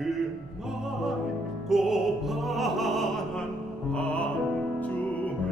그 맑고 파란 밤중을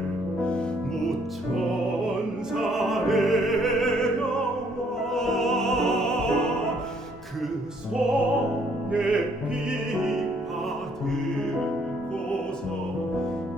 무천사의 영화 그 손에 빛받들고서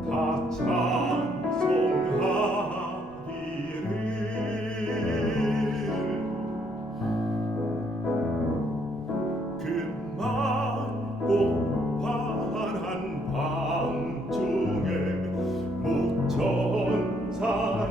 다 찾아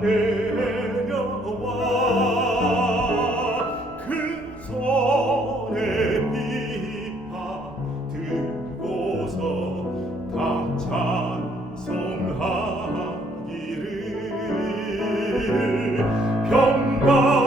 내려와. 그 손에 비파 들고서 다 찬송하기를. 평강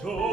저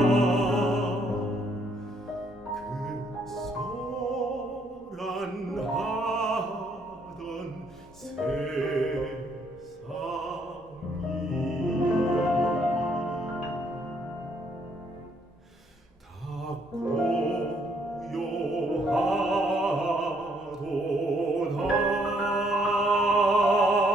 Oh.